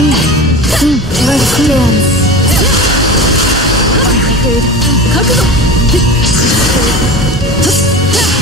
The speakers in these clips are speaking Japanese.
soon. Soon. Let's dance. My food. 覚悟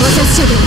What a sugar.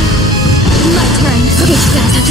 My turn. Okay,